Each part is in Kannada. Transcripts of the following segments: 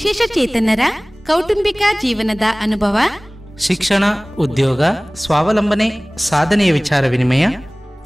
ವಿಶೇಷ ಚೇತನರ ಕೌಟುಂಬಿಕ ಜೀವನದ ಅನುಭವ. ಶಿಕ್ಷಣ ಉದ್ಯೋಗ ಸ್ವಾವಲಂಬನೆ ಸಾಧನೆಯ ವಿಚಾರ ವಿನಿಮಯ.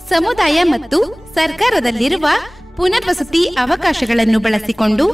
ಸಮುದಾಯ ಮತ್ತು ಸರ್ಕಾರದಲ್ಲಿರುವ ಪುನರ್ವಸತಿ ಅವಕಾಶಗಳನ್ನು ಬಳಸಿಕೊಂಡು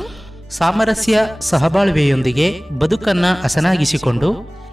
ಸಾಮರಸ್ಯ ಸಹಬಾಳ್ವೆಯೊಂದಿಗೆ ಬದುಕನ್ನ ಹಸನಾಗಿಸಿಕೊಂಡು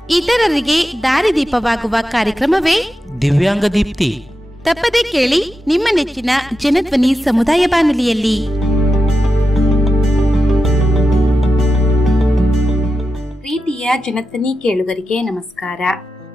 ಇತರರಿಗೆ ದಾರಿದೀಪವಾಗುವ ಕಾರ್ಯಕ್ರಮವೇ. ದಿವ್ಯಾಂಗ ದೀಪ್ತಿ ತಪ್ಪದೇ ಕೇಳಿ ನಿಮ್ಮ ನೆಚ್ಚಿನ ಜನಧ್ವನಿ ಸಮುದಾಯ ಬಾನುಲಿಯಲ್ಲಿ. ಪ್ರೀತಿಯ ಜನತನಿ ಕೇಳುಗರಿಗೆ ನಮಸ್ಕಾರ.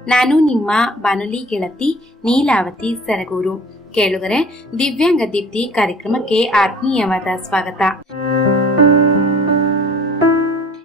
ನಾನು ನಿಮ್ಮ ಬಾನುಲಿ ಗೆಳತಿ ನೀಲಾವತಿ ಸರಗೂರು. ಕೇಳುಗರೆ, ದಿವ್ಯಾಂಗ ದೀಪ್ತಿ ಕಾರ್ಯಕ್ರಮಕ್ಕೆ ಆತ್ಮೀಯವಾದ ಸ್ವಾಗತ.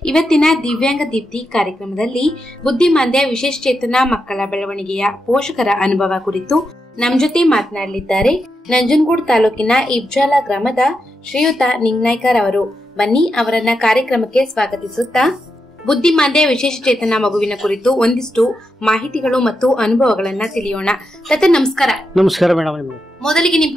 ಇವತ್ತಿನ ದಿವ್ಯಾಂಗ ದೀಪ್ತಿ ಕಾರ್ಯಕ್ರಮದಲ್ಲಿ ಬುದ್ಧಿಮಾಂದ್ಯ ವಿಶೇಷಚೇತನ ಮಕ್ಕಳ ಬೆಳವಣಿಗೆಯ ಪೋಷಕರ ಅನುಭವ ಕುರಿತು ನಮ್ ಜೊತೆ ಮಾತನಾಡಲಿದ್ದಾರೆ ನಂಜನಗೂಡು ತಾಲೂಕಿನ ಇಬ್ಜಾಲ ಗ್ರಾಮದ ಶ್ರೀಯುತ ನಿಂಗ್ನಾಯ್ಕರ್ ಅವರು. ಬನ್ನಿ ಅವರನ್ನ ಕಾರ್ಯಕ್ರಮಕ್ಕೆ ಸ್ವಾಗತಿಸುತ್ತಾ ಬುದ್ಧಿಮಾಂದ್ಯ ವಿಶೇಷಚೇತನ ಮಗುವಿನ ಕುರಿತು ಒಂದಿಷ್ಟು ಮಾಹಿತಿಗಳು ಮತ್ತು ಅನುಭವಗಳನ್ನ ತಿಳಿಯೋಣ. ತತೆ ನಮಸ್ಕಾರ. ನಮಸ್ಕಾರ ಮೇಡಮ್ ನಿಮ್ಗೆ. ಮೊದಲಿಗೆ ನಿಮ್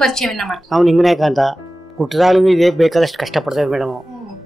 ಪರಿಚಯವನ್ನ ಮಾಡಿ ನಾವು ನಿಂಗನಾಯಕ ಅಂತ. ಹುಟ್ಟದಾಗಲೂ ಇದೇ ಬೇಕಾದಷ್ಟು ಕಷ್ಟಪಡ್ತೇವೆ ಮೇಡಮ್.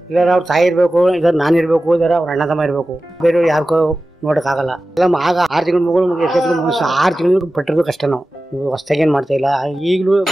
ಇದಾರ ಅವ್ರ ತಾಯಿ ಇರಬೇಕು ಇದಾರ ನಾನು ಇರಬೇಕು ಇದಾರ ಅವ್ರ ಅಣ್ಣ ತಮ್ಮ ಇರಬೇಕು. ಬೇರೆಯವ್ರು ಯಾರಿಗೂ ನೋಡೋಕ್ಕಾಗಲ್ಲ. ಎಲ್ಲ ಆಗ ಆರು ತಿಂಗಳ ಮಗಳು ಮಗು ಆರು ತಿಂಗಳು ಪಟ್ಟಿರೋದು ಕಷ್ಟ ನಾವು. ಇವಾಗ ಹೊಸ್ದಾಗಿ ಏನು ಮಾಡ್ತಾ ಇಲ್ಲ? ಈಗಲೂ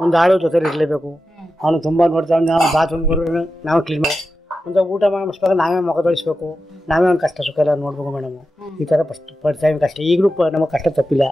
ಒಂದು ಆಳು ಜೊತೆ ಇರಲೇಬೇಕು. ಅವನು ತುಂಬ ನೋಡ್ತಾ ನಾವು ಬಾತ್ರೂಮ್ ನಾವು ಕ್ಲೀನ್ ಮಾಡಿ ಒಂದು ಊಟ ಮಾಡಿಸ್ಬೇಕು ನಾವೇ ಮುಖ ತೊಳಿಸ್ಬೇಕು ನಾವೇ ಒಂದು ಕಷ್ಟ ಸುಖ ಎಲ್ಲ ನೋಡ್ಬೇಕು ಮೇಡಮ್ ಈ ಥರ ಫಸ್ಟ್ ಪಡ್ತಾ ಇದ್ದೀವಿ ಕಷ್ಟ. ಈಗಲೂ ನಮಗೆ ಕಷ್ಟ ತಪ್ಪಿಲ್ಲ.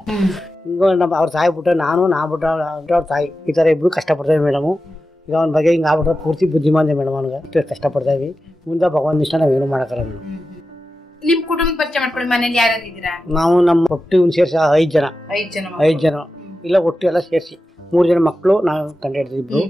ಹಿಂಗ ನಮ್ಮ ಅವ್ರ ತಾಯಿ ಬಿಟ್ಟ ನಾನು ನಾ ಬಿಟ್ಟ ಅವ್ರ ತಾಯಿ. ಈ ಥರ ಇಬ್ರು ಕಷ್ಟಪಡ್ತೇವೆ ಮೇಡಮ್ ಈಗ ಅವ್ನ ಬಗ್ಗೆ ಹಿಂಗೆ ಆಗ್ಬಿಟ್ರೆ ಪೂರ್ತಿ ಬುದ್ಧಿಮಾಂದೆ ಮೇಡಮ್ ಅವ್ನಿಗೆ. ಇಷ್ಟು ಕಷ್ಟಪಡ್ತಾ ಇದ್ವಿ. ಮುಂದೆ ಭಗವಂತ ಇಷ್ಟ ನಾವೇನು ಮಾಡೋಕ್ಕಲ್ಲ ಮೇಡಮ್ ನಿಮ್ಮ ಕುಟುಂಬ ಪರಿಚಯ ಮಾಡ್ಕೊಳ್ಳಿ ಮನೇಲಿ ಯಾರು ಇದ್ದೀರಾ? ನಾವು ನಮ್ಮ ಒಟ್ಟು ಒಂದು ಸೇರಿಸಿ ಐದು ಜನ. ಐದು ಜನ ಐದು ಜನ. ಇಲ್ಲ ಒಟ್ಟು ಎಲ್ಲ ಸೇರಿಸಿ. ಮೂರು ಜನ ಮಕ್ಕಳು ನಾವು ಕಂಡು ಹಿಡ್ತಿದ್ವಿ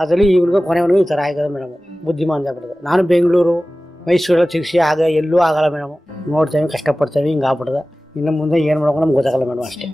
ಅದರಲ್ಲಿ ಇವನಿಗೆ ಕೊನೆಯವನಿಗೆ ಈ ಥರ ಆಗಿದೆ ಮೇಡಮ್. ಬುದ್ಧಿಮಾನ್ ಆಗ್ಬಿಡ್ದು ನಾನು ಬೆಂಗಳೂರು ಮೈಸೂರೆಲ್ಲ ಚಿಕಿತ್ಸೆ ಆಗ ಎಲ್ಲೂ ಆಗಲ್ಲ ಮೇಡಮ್. ನೋಡ್ತೇವೆ ಕಷ್ಟಪಡ್ತೇವೆ ಹಿಂಗೆ ಆಗ್ಬಿಡ್ದೆ ಇನ್ನು ಮುಂದೆ ಏನು ಮಾಡ್ಬೇಕು ನಮ್ಗೆ ಗೊತ್ತಾಗಲ್ಲ ಮೇಡಮ್ ಅಷ್ಟೇ.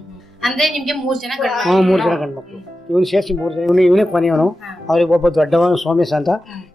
ಅಂದ್ರೆ ನಿಮ್ಗೆ ಮೂರು ಜನ ಹ್ಞೂ ಮೂರು ಜನ ಗಂಡು ಮಕ್ಕಳು. ಇವನು ಸೇರಿಸಿ ಮೂರು ಜನ ಇವನು ಇವನೇ ಕೊನೆಯವನು ಅವ್ರಿಗೆ ಒಬ್ಬ ದೊಡ್ಡವನು ಸೋಮೇಶ್ ಅಂತ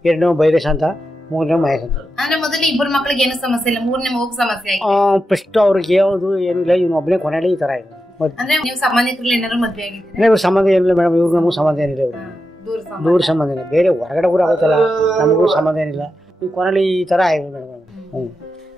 ಎರಡನೇ ಬೈರೇಶ್ ಅಂತ ಮೂರನೇ ಮಹೇಶ್ ಅಂತ. ಅಂದ್ರೆ ಮೊದಲು ಇಬ್ಬರು ಮಕ್ಕಳಿಗೆ ಏನು ಸಮಸ್ಯೆ ಇಲ್ಲ? ಮೂರನೇ ಮಗುಗ್ ಸಮಸ್ಯೆ ಆಗಿದೆ ಫಸ್ಟ್ ಅವ್ರಿಗೆ ಯಾವುದು ಏನು ಇಲ್ಲ ಇವನು ಒಬ್ಬನೇ ಕೊನೆಯಲ್ಲಿ ಈ ಥರ ಮತ್ತೆ ಅಂದ್ರೆ ನೀವು ಸಂಬಂಧಿಕರಲ್ಲಿ ಏನಾದ್ರು ಮದುವೆ ಆಗಿದ್ರೆ ಇವ್ರ ಸಂಬಂಧ ಏನಿಲ್ಲ ಮೇಡಮ್ ಇವ್ರಿಗೆ ನಮಗೆ ಸಂಬಂಧ ಏನಿಲ್ಲ ಇವ್ರು ದೂರ ಸಂಬಂಧ. ಇಲ್ಲ. ಬೇರೆ ಹೊರಗಡೆ ಊರು ಆಗುತ್ತಲ್ಲ. ನಮಗೂ ಸಂಬಂಧ ಏನಿಲ್ಲ. ಈ ಕೊನೆಯಲ್ಲಿ ಈ ತರ ಆಗಿದೆ ಮೇಡಮ್ ಹ್ಞೂ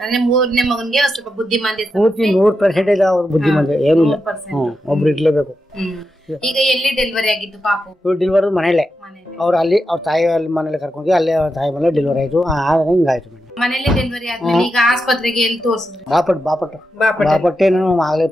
ಅಂದ್ರೆ ಮೂರನೇ ಮಗನ್ಗೆ ಸ್ವಲ್ಪ ಬುದ್ಧಿಮಾಂದ್ಯ ಪೂರ್ತಿ ನೂರು ಪರ್ಸೆಂಟೇಜ್ ಅವ್ರ ಬುದ್ಧಿಮಂದ ಏನಿಲ್ಲ ಹ್ಞೂ ಒಬ್ರು ಇರ್ಲೇಬೇಕು. ಈಗ ಎಲ್ಲಿ ಡೆಲಿವರಿ ಆಗಿತ್ತು ಪಾಪು? ಇವ್ರು ಡೆಲಿವರಿ ಮನೇಲೆ ಅವ್ರು ಅಲ್ಲಿ ಅವ್ರ ತಾಯಿ ಅಲ್ಲಿ ಮನೇಲಿ ಕರ್ಕೊಂಡು ಅಲ್ಲೇ ಅವ್ರ ತಾಯಿ ಮನೇಲಿ ಡೆಲಿವರಿ ಆಯಿತು. ಆಗ ಹಿಂಗಾಯ್ತು ಮೇಡಮ್. ಮನೇಲಿ ಡೆಲಿವರಿ ಆದ್ಮೇಲೆ ಈಗ ಆಸ್ಪತ್ರೆಗೆ ಎಲ್ಲಿ ತೋರ್ಸಿದ್ರಿ? ಬಾಪಟ್ ಬಾಪಟ್. ಬಾಪಟ್ ಬಾಪಟ್ಟೆ ನಾನು ಆಗಲೇ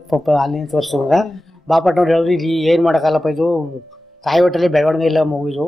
ಅಲ್ಲಿ ತೋರಿಸಿದಾಗ ಬಾಪಟ್ ಅವ್ರು ಹೇಳಿದ್ರು ಇಲ್ಲಿ ಏನು ಮಾಡೋಕ್ಕಲ್ಲಪ್ಪ ಇದು? ತಾಯಿ ಹೊಟ್ಟೆಲಿ ಬೆಳವಣಿಗೆ ಇಲ್ಲ ಮಗು ಇದು.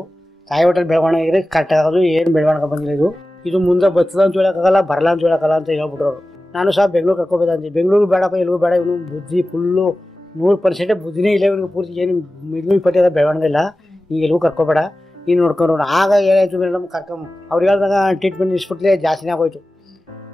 ತಾಯಿ ಹೊಟ್ಟೆಲಿ ಬೆಳವಣಿಗೆ ಇದ್ರೆ ಕರೆಕ್ಟ್ ಆಗೋದು, ಏನು ಬೆಳವಣಿಗೆ ಬಂದಿಲ್ಲ ಇದು. ಇದು ಮುಂದೆ ಬರ್ತದ ಅಂತ ಹೇಳೋಕ್ಕಾಗಲ್ಲ, ಬರಲ್ಲ ಅಂತ ಹೇಳೋಕ್ಕಲ್ಲ ಅಂತ ಹೇಳ್ಬಿಟ್ರು ನಾನು ಸಹ ಬೆಂಗಳೂರು ಕರ್ಕೋಬೇಕಂತ ಬೆಂಗಳೂರು ಬೇಡಪ್ಪ ಎಲ್ಲಿಗೂ ಬೇಡ, ಇವನು ಬುದ್ಧಿ ಫುಲ್ಲು ನೂರು ಪರ್ಸೆಂಟೇ ಬುದ್ಧಿನೇ ಇಲ್ಲ ಇವನಿಗೆ ಪೂರ್ತಿ. ಏನು ಮಿಧು ಪಟ್ಟಿ ಅದ ಬೆಳವಣಿಗೆ ಇಲ್ಲ. ನೀನು ಎಲ್ಲಿಗೂ ಕರ್ಕೊಬೇಡ. ನೀನು ನೋಡ್ಕೊಂಡು. ಆಗ ಏನಾಯ್ತು ಮೇಡಮ್ ಕರ್ಕೊಂಬ ಅವ್ರು ಹೇಳಿದಾಗ ಟ್ರೀಟ್ಮೆಂಟ್ ಇಸ್ಬಿಟ್ಲೆ ಜಾಸ್ತಿನೇ ಆಗೋಯ್ತು.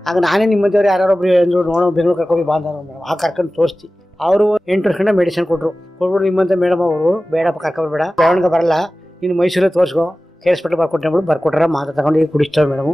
ಆಗ ನಾನೇ ನಿಮ್ಮಂಥವ್ರು ಯಾರೊಬ್ರು ಅಂದ್ರು ನೋಡೋ ಬೆಂಗಳೂರು ಕರ್ಕೊಂಡು ಬಾ ಅಂತ ಮೇಡಮ್ ಆ ಕರ್ಕೊಂಡು ತೋರಿಸ್ತಿ. ಅವರು ಎಂಟು ವರ್ಷ ಮೆಡಿಸಿನ್ ಕೊಟ್ಟರು ಕೊಟ್ಬಿಟ್ಟು ನಿಮ್ಮಂತ ಮೇಡಮ್ ಅವರು ಬೇಡಪ್ಪ ಕರ್ಕೊಬೇಡ ಬೆಳವಣಿಗೆ ಬರಲ್ಲ. ನೀನು ಮೈಸೂರಲ್ಲಿ ತೋರಿಸ್ಕೋ. ಕೆ ಹಾಸ್ಪಿಟಲ್ ಬರ್ಕೊಟ್ಟೆ ಬಿಡು ಬರ್ಕೊಟ್ರೆ ಮಾತ್ರ ತಗೊಂಡು ಈಗ ಕುಡಿಸ್ತೇವೆ ಮೇಡಮ್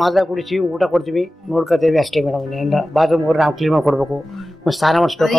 ಮಾತ್ರ ಕುಡಿಸಿ ಊಟ ಕೊಡ್ತೀವಿ. ನೋಡ್ಕೊತೀವಿ ಅಷ್ಟೇ ಮೇಡಮ್ ಇನ್ನೆಲ್ಲ ಬಾತ್ರೂಮ್ ಹೋಗಿ ನಾವು ಕ್ಲೀನ್ ಮಾಡಿ ಕೊಡ್ಬೇಕು ಮತ್ತೆ ಸ್ನಾನ ಮಾಡಿಸ್ಬೇಕು.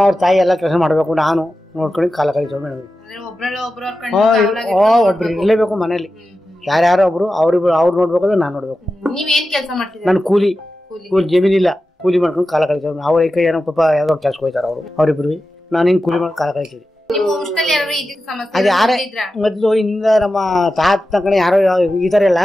ಅವ್ರ ತಾಯಿ ಎಲ್ಲ ಕೆಲಸ ಮಾಡಬೇಕು. ನಾನು ನೋಡ್ಕೊಂಡು ಕಾಲ ಕಳಿತೇವೆ ಮೇಡಮ್ ಒಬ್ರು ಇರಲೇಬೇಕು ಮನೇಲಿ. ಯಾರ್ಯಾರೋ ಒಬ್ರು ಅವ್ರಿಬ್ರು ಅವ್ರು ನೋಡ್ಬೇಕು ನಾನು ನೋಡ್ಬೇಕು. ನಾನು ಕೂಲಿ. ಕೂಲಿ. ಕೂಲಿ ಜಮೀನಿಲ್ಲ. ಕೂಲಿ ಮಾಡ್ಕೊಂಡು ಕಾಲ ಕಳಿತೀವಿ ಅವ್ರ ಕೈ ಏನೋ ಪಾಪ ಯಾವ್ದೋ ಕೆಲ್ಸಕ್ಕೆ ಹೋಯ್ತಾರ ಅವರು ಅವ್ರಿಬ್ರು ನಾನು ಹಿಂಗೆ ಕೂಲಿ ಮಾಡಿ ಕಾಲ ಕಳಿತೀವಿ ಅದು ಯಾರೇ ಮೊದಲು ಇಂದ ನಮ್ಮ ತಾತ ಕಡೆ ಯಾರೋ ಈ ಥರ ಎಲ್ಲ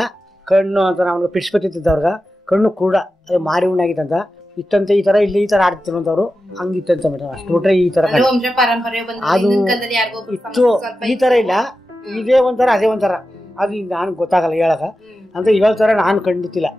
ಕಣ್ಣು ಅಂತ ನಾವು ಬತ್ತಿತ್ತು ಅವ್ರಿಗೆ. ಕಣ್ಣು ಕೂಡ ಅದೇ ಮಾರಿ ಉಣ್ಣಾಗಿತ್ತಂತ ಇತ್ತಂತೆ ಈ ತರ ಇಲ್ಲಿ ಈ ತರ ಆಡ್ತಿರುವಂಥವ್ರು ಹಂಗಿತ್ತಂತ ಮೇಡಮ್ ಅಷ್ಟು ಬಿಟ್ರೆ ಈ ತರ ಅದು ಇತ್ತು ಈ ತರ ಇಲ್ಲ. ಇದೇ ಒಂಥರ ಅದೇ ಒಂಥರ. ಅದು ನಾನು ಗೊತ್ತಾಗಲ್ಲ ಹೇಳಕ ಅಂತ ಇವಾಗ ತರ ನಾನು ಖಂಡಿತಿಲ್ಲ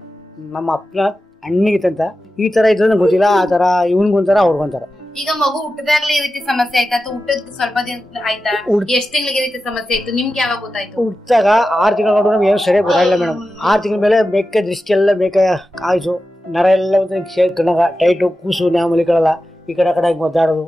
ನಮ್ಮ ಅಪ್ಪನ ಅಣ್ಣಿಗಿತ್ತಂತ. ಈ ತರ ಇದ್ರೆ ಗೊತ್ತಿಲ್ಲ ಆ ಥರ ಇವನ್ಗೊಂತಾರ ಅವ್ರಿಗೊಂತಾರ ಈಗ ಮಗು ಹುಟ್ಟದಾಗ್ಲೇ ಈ ರೀತಿ ಸಮಸ್ಯೆ ಆಯ್ತಾ? ಅಥವಾ ಹುಟ್ಟದ್ ಸ್ವಲ್ಪ ದಿನ ಆಯ್ತಾ? ಎಷ್ಟ್ ತಿಂಗಳಿಗೆ ಈ ರೀತಿ ಸಮಸ್ಯೆ ಆಯ್ತು ನಿಮ್ಗೆ ಯಾವಾಗ ಗೊತ್ತಾಯ್ತು? ಹುಟ್ಟಾಗ ಆರ್ ತಿಂಗಳ ನೋಡಿದ್ರೆ ನಮ್ಗೆ ಏನು ಸರಿಯಾಗಿ ಗೊತ್ತಾಗಿಲ್ಲ ಮೇಡಮ್ ಆರ್ ತಿಂಗಳ ಮೇಲೆ ಬೇಕ ದೃಷ್ಟಿ ಎಲ್ಲ ಬೇಕ ಕಾಯಿಸು ನರ ಎಲ್ಲ ಶೇಕ್ ಕಣ್ಣಾಗ ಟೈಟು ಕೂಸು ನಾವು ಮಲಿಕೊಳ್ಳಲ್ಲ ಈ ಕಡೆ ಕಡೆ ಒದ್ದಾಡೋದು.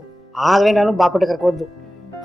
ಆಗಲೇ ನಾನು ಬಾಪಟ್ಟೆ ಕರ್ಕೊಂಡು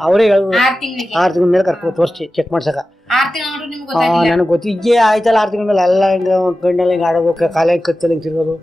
ಅವರೇ ಹೇಳಿದ್ರು ಆರ್ ತಿಂಗಳ ಮೇಲೆ ಕರ್ಕೊ ತೋರಿಸಿ ಚೆಕ್ ಮಾಡ್ಸಕ. ನನಗೆ ಗೊತ್ತಿಗೆ ಆಯ್ತಲ್ಲ ಆರು ತಿಂಗಳ ಮೇಲೆ. ಎಲ್ಲ ಹಿಂಗೆ ಕಣ್ಣಲ್ಲಿ ಹಿಂಗೆ ಆಡೋದು ಕಾಲ ಹಿಂಗೆ ಕತ್ತಲ್ಲಿ ಹಿಂಗೆ ತಿರ್ಗೋದು.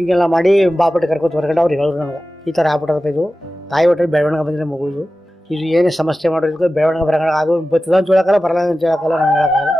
ಹೀಗೆಲ್ಲ ಮಾಡಿ ಬಾಪಟ್ಟೆ ಕರ್ಕೊತ ಹೊರಗಡೆ ಅವ್ರು ಹೇಳಿದ್ರು ನನಗೆ. ಈ ಥರ ಆಗ್ಬಿಟ್ಟದಪ್ಪ ಇದು. ತಾಯಿ ಹೊಟ್ಟೆ ಬೆಳವಣಿಗೆ ಬಂದಿದೆ ಮಗುದು ಇದು. ಏನೇ ಸಮಸ್ಯೆ ಮಾಡೋದಕ್ಕೆ ಬೆಳವಣಿಗೆ ಬರೋಣ ಅದು ಬರ್ತದ ಅಂತ ಹೇಳೋಕ್ಕಲ್ಲ ಬರಲ್ಲ ಅಂತ ಹೇಳೋಕ್ಕಲ್ಲ ನಾನು ಹೇಳೋಕ್ಕಲ್ಲ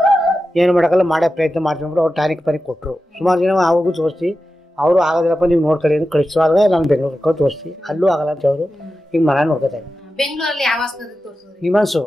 ಏನು ಮಾಡೋಕ್ಕಲ್ಲ ಮಾಡೋ ಪ್ರಯತ್ನ ಮಾಡ್ತೀನಿ ಅವ್ರು ಟಾನಿಕ್ ಪಾನಿಕ್ ಕೊಟ್ಟರು ಸುಮಾರು ಜನ ಆವಾಗೂ ತೋರಿಸಿ ಅವರು ಆಗೋದಿಲ್ಲಪ್ಪ ನೀವು ನೋಡ್ಕೊಳ್ಳಿ ಅಂತ ಕಳಿಸುವಾಗ ನಾನು ಬೆಂಗಳೂರು ಕರ್ಕೊಂಡು ತೋರಿಸಿ ಅಲ್ಲೂ ಆಗಲ್ಲ ಅಂತ ಅವರು ಈಗ ಮನೆ ನೋಡ್ಕೊತಾ ಇದ್ದೀನಿ ಬೆಂಗಳೂರಲ್ಲಿ ಯಾವ ಆಸ್ಪತ್ರೆ ತೋರಿಸಿದ್ರಿ ನಿಮನ್ಸು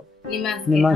ನಿಮ್ಮ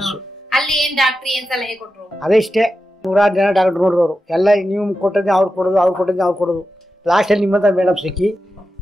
ಅಲ್ಲಿ ಏನ್ ಡಾಕ್ಟರ್ ಏನ್ ಸಲಹೆ ಕೊಟ್ರು? ಅದೇ ಇಷ್ಟೇ. ನೂರಾರು ಜನ ಡಾಕ್ಟರ್ ನೋಡಿದವರು. ಎಲ್ಲ ನೀವು ಕೊಟ್ಟದ್ದೇ ಅವ್ರು ಕೊಡೋದು ಅವ್ರು ಕೊಟ್ಟದ್ದೇ ಅವ್ರು ಕೊಡೋದು. ಲಾಸ್ಟಲ್ಲಿ ನಿಮ್ಮಂತ ಮೇಡಮ್ ಸಿಕ್ಕಿ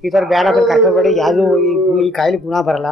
ಈ ಥರ ಬೇಡ ಅಂತ ಕರ್ಕೊಬೇಡಿ ಯಾವುದು ಈ ಈ ಕಾಯಿಲೆ ಗುಣ ಬರಲ್ಲ.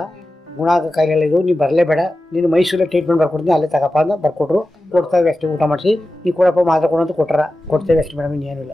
ಗುಣ ಆಗೋ ಕಾಯಿಲೆ ಇದು ನೀವು ಬರಲೇಬೇಡ ನೀನು ಮೈಸೂರಲ್ಲಿ ಟ್ರೀಟ್ಮೆಂಟ್ ಬರ್ಕೊಡ್ತೀನಿ ಅಲ್ಲೇ ತಗಪ್ಪ ಅಂತ ಬರ್ಕೊಟ್ರು. ಕೊಡ್ತೇವೆ ಅಷ್ಟೇ ಊಟ ಮಾಡಿಸಿ. ನೀವು ಕೊಡಪ್ಪ ಮಾತ್ರ ಕೊಡು ಅಂತ ಕೊಟ್ಟರ ಕೊಡ್ತೇವೆ ಅಷ್ಟೇ ಮೇಡಮ್ ಇನ್ನೇನಿಲ್ಲ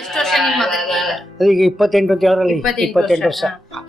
ಎಷ್ಟು ಈಗ? ಇಪ್ಪತ್ತೆಂಟು ಅಂತ ಹೇಳಿದ್ರಲ್ಲಿ ಇಪ್ಪತ್ತೆಂಟು ವರ್ಷ.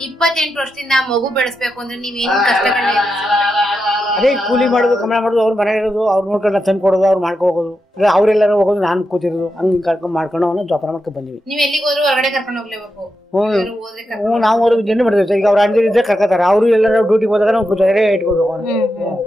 ಇಪ್ಪತ್ತೆಂಟು ವರ್ಷದಿಂದ ಮಗು ಬೆಳೆಸ್ಬೇಕು ಅಂದ್ರೆ ನೀವೇನು ಕಷ್ಟಗಳನ್ನ ಎದುರಿಸಿದ್ರಿ? ಅದೇ ಕೂಲಿ ಮಾಡೋದು ಕಮಲ ಮಾಡೋದು ಅವ್ರು ಮನೆ ಇರೋದು ಅವ್ರು ನೋಡ್ಕೊಂಡು ತಂದು ಕೊಡೋದು ಅವ್ರು ಮಾಡ್ಕೊ ಹೋಗೋದು. ಇಲ್ಲ ಅವರೆಲ್ಲರೂ ಹೋಗೋದು ನಾನು ಕೂತಿರೋದು. ಹಂಗೆ ಕರ್ಕೊಂಡು ಮಾಡ್ಕೊಂಡು ಅವನ್ನ ಜೋಪಾನ ಮಾಡ್ಕೊಂಡು ಬಂದಿವಿ. ನೀವ್ ಎಲ್ಲಿಗೆ ಹೋದ್ರು ಹೊರಗಡೆ ಕರ್ಕೊಂಡು ಹೋಗ್ಲೇಬೇಕು. ಹ್ಞೂ ಹೋದ್ರೆ ಕರ್ಕೊಂಡು ಹ್ಞೂ ನಾವು ಅವ್ರಿಗೆ ಜನ ಮಾಡ್ತೇವೆ ಈಗ ಅವ್ರ ಅಂಜಲಿ ಇದ್ರೆ ಕರ್ಕತಾರೆ. ಅವರು ಎಲ್ಲರೂ ಡ್ಯೂಟಿಗೆ ಹೋದಾಗ ನಾವು ಕೂತಾರೆ ಇಟ್ಕೋಬೇಕು ಅವ್ನು. ಹ್ಮ್.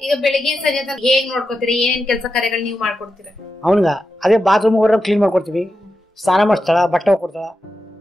ಈಗ ಬೆಳಿಗ್ಗೆ ಸಂಜೆ ತನಕ ಹೇಗ್ ನೋಡ್ಕೋತೀರಿ? ಏನೇನ್ ಕೆಲಸ ಕಾರ್ಯಗಳು ನೀವು ಮಾಡ್ಕೊಡ್ತೀರಾ? ಅವ್ನಿಗ ಅದೇ ಬಾತ್ರೂಮ್ ಹೋದ್ರೆ ಕ್ಲೀನ್ ಮಾಡ್ಕೊಡ್ತೀವಿ. ಸ್ನಾನ ಮಾಡಿಸ್ತಾಳ ಬಟ್ಟೆ ಕೊಡ್ತಾಳ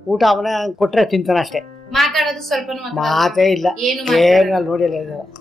ಊಟ ಅವನ ಕೊಟ್ರೆ ತಿಂತಾನ ಅಷ್ಟೇ. ಮಾತಾಡೋದು ಸ್ವಲ್ಪ ಮಾತೇ ಇಲ್ಲ. ಏನು ಏನು ಮಾತಾಡಲ್ಲ. ಅಲ್ಲಿ ನೋಡಿ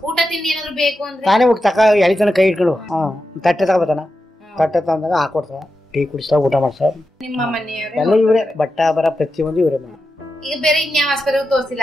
ಊಟ ತಿಂಡಿ ಏನಾದ್ರು ಬೇಕು ಅಂದ್ರೆ? ತಾನೇ ಹೋಗಿ ತಕ ಎಳಿತಾನ ಕೈ ಇಟ್ಕೊಂಡು ಹ್ಞೂ ತಟ್ಟೆ ತಗೋತಾನ ಹ್ಮ್. ತಟ್ಟೆ ತಂದಾಗ ಹಾಕೊಡ್ತಾರ ಟೀ ಕುಡಿಸ್ತಾ ಊಟ ಮಾಡ್ತಾಳ ನಿಮ್ಮ ಮನೆಯವರು ಎಲ್ಲ ಇವರೇ. ಬಟ್ಟ ಬರ ಪ್ರತಿಯೊಂದು ಇವರೇ ಮಾಡಿ. ಈಗ ಬೇರೆ ಇನ್ಯಾವ ಆಸ್ಪತ್ರೆಗೂ ತೋರಿಸಿಲ್ಲ.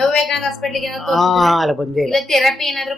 ವಿವೇಕಾನಂದ ಹಾಸ್ಪಿಟ್ಲಿಗೆ ಹಾ ಅಲ್ಲ ಬಂದೇ ಇಲ್ಲ. ಇಲ್ಲ ಥೆರಪಿ ಏನಾದ್ರು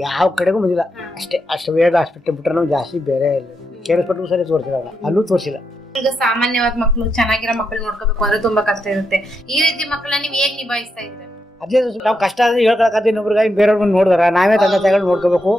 ಯಾವ ಕಡೆಗೂ ಬಂದಿಲ್ಲ. ಅಷ್ಟೇ ಅಷ್ಟು ಬೇರೆ ಹಾಸ್ಪಿಟಲ್ ಬಿಟ್ಟರೆ ಜಾಸ್ತಿ ಬೇರೆ ಇಲ್ಲ. ಕೇರ್ ಹಾಸ್ಪಿಟಲ್ ಸರಿ ತೋರಿಸಿರಲ್ಲ ಅಲ್ಲೂ ತೋರಿಸಿಲ್ಲ. ಈಗ ಸಾಮಾನ್ಯವಾದ ಮಕ್ಕಳು ಚೆನ್ನಾಗಿರೋ ಮಕ್ಕಳು ನೋಡ್ಕೋಬೇಕು ಅಂದ್ರೆ ತುಂಬಾ ಕಷ್ಟ ಇರುತ್ತೆ. ಈ ರೀತಿ ಮಕ್ಕಳನ್ನ ನೀವು ಹೇಗೆ ನಿಭಾಯಿಸ್ತಾ ಇದ್ರೆ ಅದೇ ನಾವು ಕಷ್ಟ ಆದ್ರೆ ಹೇಳ್ಕೊಳಕತ್ತೆ ಇನ್ನೊಬ್ರಿಗೆ ಬೇರೆ ಬಂದು ನೋಡಿದಾರ. ನಾವೇ ತಂದೆ ತಾಯಿಗಳು ನೋಡ್ಕೋಬೇಕು.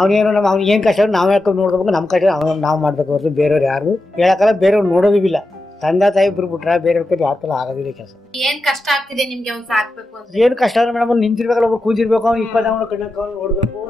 ಅವನೇನು ನಮ್ಮ ಅವ್ನು ಏನು ಕಷ್ಟ ನಾವು ಹೇಳ್ಕೊಂಡು ನೋಡ್ಕೋಬೇಕು. ನಮ್ಮ ಕಷ್ಟ ಅವ್ನು ನಾವು ಮಾಡ್ಬೇಕು ಹೊರತು ಬೇರೆಯವ್ರು ಯಾರು. ಹೇಳಕ್ಕಲ್ಲ ಬೇರೆಯವ್ರು ನೋಡೋದಿಲ್ಲ ತಂದೆ ತಾಯಿ ಇಬ್ರು ಬಿಟ್ರೆ ಬೇರೆಯವ್ರ ಕೈ ಯಾವ ಆಗೋದಿಲ್ಲ ಕೆಲಸ. ಏನು ಕಷ್ಟ ಆಗ್ತಿದೆ ನಿಮಗೆ ಅವ್ನು ಸಾಕ್ಬೇಕು ಏನು ಕಷ್ಟ ಅಂದ್ರೆ ಮೇಡಮ್ ನಿಂತಿರ್ಬೇಕಲ್ಲ ಒಬ್ರು ಕೂತಿರ್ಬೇಕು ಅವ್ನು ಇಪ್ಪತ್ತು ಅವನು ಕಣ್ಣಕ್ಕೆ ಅವ್ನು ನೋಡ್ಬೇಕು.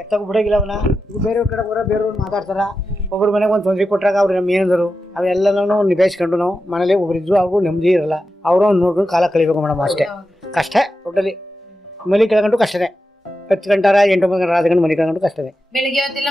ಎತ್ತಾಗ ಬಿಡೋಗಿಲ್ಲ ಅವನ. ಈಗ ಬೇರೆ ಕಡೆ ಬರೋ ಬೇರೆಯವ್ರು ಮಾತಾಡ್ತಾರ. ಒಬ್ಬರು ಮನೆಗೆ ಒಂದು ತೊಂದರೆ ಕೊಟ್ಟಾಗ ಅವ್ರು ನಮ್ಮ ಏನಂದರು ಅವೆಲ್ಲನೂ ನಿಭಾಯಿಸ್ಕೊಂಡು ನಾವು ಮನೇಲಿ ಒಬ್ಬರಿದ್ರು ಅವ್ರಿಗೂ ನೆಮ್ಮದಿ ಇರಲ್ಲ. ಅವರು ನೋಡ್ಕೊಂಡು ಕಾಲ ಕಳಿಬೇಕು ಮೇಡಮ್ ಅಷ್ಟೇ. ಕಷ್ಟ ಟೋಟಲಿ. ಮಲಿ ಕೆಳಗಂಟು ಕಷ್ಟನೇ. ಹತ್ತು ಗಂಟಾರ ಎಂಟು ಗಂಟೆ ರಾತ್ರಿ ಗಂಟೆ ಮನೆ ಕೆಳಗಂಟು ಕಷ್ಟನೇ.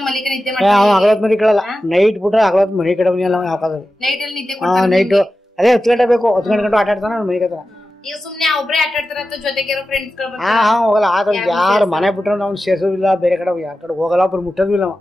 ಮಾಡ್ತಾರೆ ಮನೆ ಕೇಳಲ್ಲ. ನೈಟ್ ಬಿಟ್ರೆ ಅಗಲತ್ ಮನೆ ಕಡೆ ಹಾಕೋದು ನೈಟ್ ಅದೇ ಹತ್ತು ಗಂಟೆ ಬೇಕು ಹತ್ತು ಗಂಟೆ ಗಂಟು ಆಟ ಆಡ್ತಾನೆ ಮನೆ ಕತ್ರ ಈಗ ಸುಮ್ನೆ ಒಬ್ರೇ ಜೊತೆಗೆ ಫ್ರೆಂಡ್ಸ್ ಹಾ ಹಾ ಹೋಗಲ್ಲ. ಆದ್ರೆ ಯಾರು ಮನೆ ಬಿಟ್ರೆ ನಾವು ಸೇರ್ಸೋದಿಲ್ಲ ಬೇರೆ ಕಡೆ ಯಾರ ಕಡೆ ಹೋಗಲ್ಲ ಒಬ್ರು ಮುಟ್ಟೋದಿಲ್ಲ ನಾವು.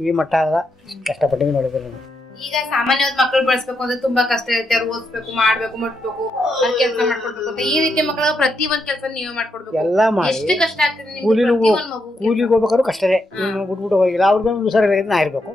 ಈ ಮಟ್ಟ ಆಗದ ಕಷ್ಟಪಟ್ಟಿವಿ ನೋಡಿದ್ರೆ ನಾವು. ಈಗ ಸಾಮಾನ್ಯವಾದ ಮಕ್ಕಳು ಬೆಳೆಸ್ಬೇಕು ಅಂದ್ರೆ ತುಂಬಾ ಕಷ್ಟ ಇರುತ್ತೆ. ಅವ್ರು ಓದ್ಬೇಕು ಮಾಡ್ಬೇಕು ಮುಟ್ಬೇಕು ಅವ್ರ ಕೆಲಸ ಮಾಡ್ಕೊಡ್ಬೇಕು ಈ ರೀತಿ ಮಕ್ಕಳ ಪ್ರತಿ ಒಂದ್ ಕೆಲಸ ನೀವೇ ಮಾಡ್ಕೊಡ್ಬೇಕು. ಎಲ್ಲ ಎಷ್ಟು ಕಷ್ಟ ಆಗ್ತದೆ ಕೂಲಿ ಕೂಲಿನೂ ಪ್ರತಿ ಒಂದ್ ಮಗು ಕೂಲಿಗೆ ಹೋಗ್ಬೇಕಾದ್ರು ಕಷ್ಟನೇ ಇವ್ನು ಬಿಟ್ಬಿಟ್ಟು ಹೋಗಿಲ್ಲ. ಅವ್ರಿಗೆ ಹುಷಾರಿಲ್ಲ ನಾ ಇರ್ಬೇಕು.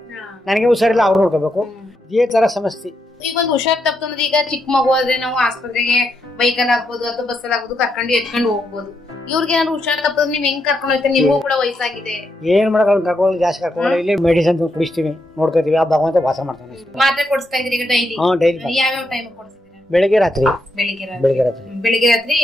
ನನಗೆ ಹುಷಾರಿಲ್ಲ ಅವ್ರು ನೋಡ್ಕೋಬೇಕು. ಇದೇ ತರ ಸಮಸ್ಯೆ. ಈಗ ಒಂದು ಹುಷಾರ್ ತಪ್ಪಂದ್ರೆ ಈಗ ಚಿಕ್ಕ ಮಗು ಆದ್ರೆ ನಾವು ಆಸ್ಪತ್ರೆಗೆ ಬೈಕಲ್ಲಿ ಆಗ್ಬೋದು ಅಥವಾ ಬಸ್ಸಲ್ಲಿ ಆಗ್ಬೋದು ಕರ್ಕೊಂಡು ಎತ್ಕೊಂಡು ಹೋಗ್ಬೋದು. ಇವ್ರಿಗೆ ಏನಾದ್ರು ಹುಷಾರ್ ತಪ್ಪಂದ್ರೆ ನೀವ್ ಹೆಂಗ್ ಕರ್ಕೊಂಡು ಹೋಗ್ತೀರಿ? ನಿಮಗೂ ಕೂಡ ವಯಸ್ಸಾಗಿದೆ. ಏನ್ ಮಾಡಕ್ ಕರ್ಕೊಂಡು ಜಾಸ್ತಿ ಕರ್ಕೊಂಡು ಇಲ್ಲಿ ಮೆಡಿಸಿನ್ ಕುಡಿಸ್ತೀವಿ ನೋಡ್ಕೋತೀವಿ ಆ ಭಗವಂತ ವಾಸ ಮಾಡ್ತಾನೆ ಮಾತ್ರ ಕೊಡಿಸ್ತಾ ಇದ್ರಿ ಈಗ ಡೈಲಿ ಹಾ ಡೈಲಿ ಯಾವ್ಯಾವ ಟೈಮ್ ಕೊಡಿಸ್ತೀರಾ? ಬೆಳಿಗ್ಗೆ ರಾತ್ರಿ. ಬೆಳಿಗ್ಗೆ ರಾತ್ರಿ. ಬೆಳಿಗ್ಗೆ ರಾತ್ರಿ.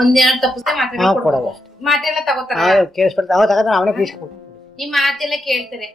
ಒಂದಿನ ತಪ್ಪಿಸ್ದೆ ಮಾತ್ರೆ ಮಾತ್ರೆ ಎಲ್ಲ ತಗೋತಾರ? ಆ ಕೇಳಿಸ್ಬಿಡ್ತಾ ಅವ ತಗೋತಾನ ಅವನೇ ಪೀಸ್ಕೊಟ್ಟು ನಿಮ್ ಮಾತೆಲ್ಲ ಕೇಳ್ತಾರೆ.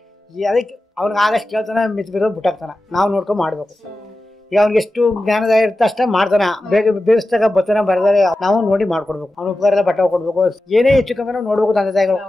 ಅದಕ್ಕೆ ಅವ್ನಿಗೆ ಆದಷ್ಟು ಕೇಳ್ತಾನೆ ಮಿತ್ ಬಿರೋದು ಬಿಟ್ಟಾಕ್ತಾನ. ನಾವು ನೋಡ್ಕೊಂಡು ಮಾಡ್ಬೇಕು. ಈಗ ಅವ್ನಿಗೆ ಎಷ್ಟು ಜ್ಞಾನದ ಇರುತ್ತೆ ಅಷ್ಟೇ ಮಾಡ್ತಾನ. ಬೇಗ ಬೇಯಿಸಿದಾಗ ಬತ್ತನ ಬರೆದರೆ ನಾವು ನೋಡಿ ಮಾಡ್ಕೊಡ್ಬೇಕು. ಅವ್ನ ಉಪಕಾರ ಎಲ್ಲ ಬಟ್ಟೆ ಕೊಡ್ಬೇಕು ಏನೇ ಹೆಚ್ಚು ಕಮ್ಮಿ ನಾವು ನೋಡ್ಬೇಕು ತಂದೆ ತಾಯಿಗಳು.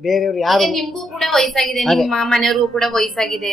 ಬೇರೆಯವ್ರು ಯಾರು ನಿಮ್ಗೂ ಕೂಡ ವಯಸ್ಸಾಗಿದೆ ನಿಮ್ಮ ಮನೆಯವ್ರಿಗೂ ಕೂಡ ವಯಸ್ಸಾಗಿದೆ.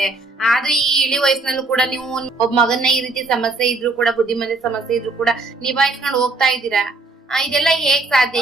ಆದ್ರೆ ಈ ಇಳಿ ವಯಸ್ಸಿನಲ್ಲೂ ಕೂಡ ನೀವು ಒಬ್ಬ ಮಗನ್ನ ಈ ರೀತಿ ಸಮಸ್ಯೆ ಇದ್ರು ಕೂಡ ಬುದ್ಧಿಮತ್ತೆ ಸಮಸ್ಯೆ ಇದ್ರು ಕೂಡ ನಿಭಾಯಿಸ್ಕೊಂಡು ಹೋಗ್ತಾ ಇದ್ದೀರಾ? ಇದೆಲ್ಲ ಹೇಗ್ ಸಾಧ್ಯ?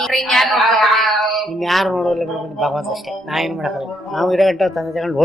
ಇನ್ಯಾರು ನೋಡೋಲ್ಲ ಭಗವಂತ ಅಷ್ಟೇ. ನಾ ಏನ್ ಮಾಡಕ್ಕಲ್ಲ ನಾವು ಇರೋ ಗಂಟೆ ತಂದೆ ತಗೊಂಡು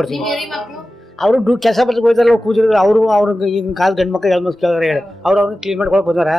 ಮಕ್ಳು ಅವರು ಡು ಕೆಲಸ ಬರ್ಲಿಕ್ಕೆ ಹೋಯ್ತಾರಲ್ಲ ಕೂತಿದ್ರು ಅವರು ಅವ್ರಿಗೆ ಈಗ ಕಾಲ ಗಂಡು ಮಕ್ಕಳು ಎಳ್ಮಸ್ ಕೇಳಿದ್ರೆ ಹೇಳಿ. ಅವ್ರು ಅವ್ರನ್ನ ಕ್ಲೀನ್ ಮಾಡ್ಕೊಳಕ್ ಹೋದಾರ?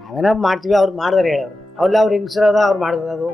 ನಾವೇನ ಮಾಡ್ತೀವಿ ಅವ್ರು ಮಾಡಿದಾರೆ ಹೇಳಿ ಅವ್ರು. ಅವ್ರೆಲ್ಲ ಅವ್ರು ಹಿಂಗ್ಸರದ ಅವ್ರು ಮಾಡಿದ್ರು ಅದು.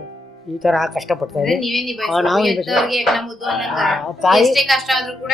ಈ ತರ ಕಷ್ಟಪಡ್ತಾರೆ ನೀವೇ ತಾಯಿ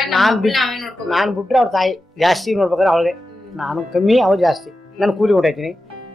ನಾನ್ ನೋಡ್ಕೋಬೇಕು. ನಾನು ಬಿಟ್ರೆ ಅವ್ರ ತಾಯಿ ಜಾಸ್ತಿ ನೋಡ್ಬೇಕಾದ್ರೆ ಅವಳೆ. ನಾನು ಕಮ್ಮಿ ಅವ್ರು ಜಾಸ್ತಿ. ನಾನು ಕೂಲಿ ಹೊಂಟೈತೀನಿ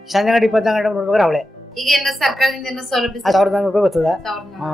ಸಂಜೆ ಗಂಟೆ ಇಪ್ಪತ್ತ ಗಂಟೆ ನೋಡ್ಬೇಕಾದ್ರೆ ಅವಳೆ. ಸಾವಿರದ ರೂಪಾಯಿ ಬರ್ತದ. ಹಾ.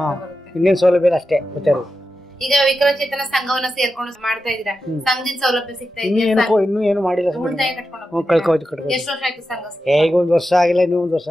ಇನ್ನೇನು ಸೌಲಭ್ಯ ಅಷ್ಟೇ ಗೊತ್ತಾರು ಈಗ ವಿಕಲಚೇತನ ಸಂಘವನ್ನ ಸೇರ್ಕೊಂಡು ಮಾಡ್ತಾ ಇದೀರಾ ಸಂಘದ ಸಂಘದಿಂದ ಸೌಲಭ್ಯ ಸಿಗ್ತಾ ಇದೆ ಇನ್ನು ಏನು ಮಾಡಿಲ್ಲ. ಉಳಿತಾಯ ಕಟ್ಕೊಂಡು ಎಷ್ಟು ವರ್ಷ ಆಯ್ತು ಸಂಘ ಈಗ ಒಂದು ವರ್ಷ ಆಗಿಲ್ಲ ಇನ್ನೂ ಒಂದು ವರ್ಷ.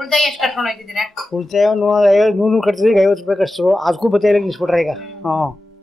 ಉಳಿತಾಯ ಎಷ್ಟು ಕಟ್ಕೊಂಡು ಹೋಗಿದ್ದೀರಾ? ಉಳಿತಾಯ ನೂರು ನೂರು ಕಟ್ತಿದ್ವಿ ಈಗ ಐವತ್ತು ರೂಪಾಯಿ ಕಷ್ಟು ಅದಕ್ಕೂ ಬತ್ತಾಯಿಲ್ಲ ನಿಲ್ಸ್ಬಿಟ್ರೆ ಈಗ. ಹಾ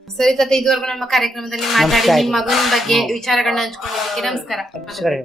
ಸರಿ ತಾತ ಇದುವರೆಗೂ ನಮ್ಮ ಕಾರ್ಯಕ್ರಮದಲ್ಲಿ ಮಾತಾಡಿ. ನಿಮ್ಮ ಮಗನ ಬಗ್ಗೆ ವಿಚಾರಗಳನ್ನ ಹಂಚ್ಕೊಂಡಿದ್ದಕ್ಕೆ ನಮಸ್ಕಾರ. ಸರಿ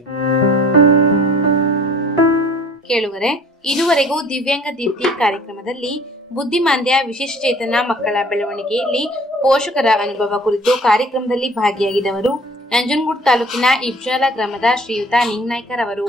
ಕೇಳುವರೆ ಇದುವರೆಗೂ ದಿವ್ಯಾಂಗ ದೀಪ್ತಿ ಕಾರ್ಯಕ್ರಮದಲ್ಲಿ ಬುದ್ಧಿಮಾಂದ್ಯ ವಿಶೇಷಚೇತನ ಮಕ್ಕಳ ಬೆಳವಣಿಗೆಯಲ್ಲಿ ಪೋಷಕರ ಅನುಭವ ಕುರಿತು ಕಾರ್ಯಕ್ರಮದಲ್ಲಿ ಭಾಗಿಯಾಗಿದ್ದವರು ನಂಜನಗೂಡು ತಾಲೂಕಿನ ಇಬ್ಜಾಲ ಗ್ರಾಮದ ಶ್ರೀಯುತ ನಿಂಗ್ನಾಯ್ಕರ್ ಅವರು.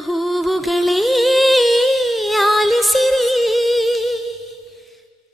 ಹೂವುಗಳೇ, ಆಲಿಸಿರಿ.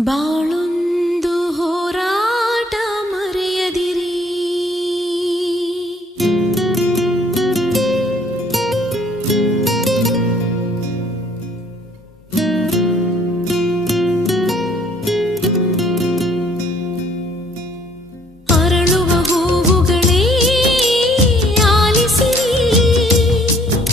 ಬಾಳೊಂದು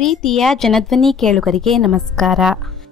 ಪ್ರೀತಿಯ ಜನಧ್ವನಿ ಕೇಳುಗರಿಗೆ ನಮಸ್ಕಾರ.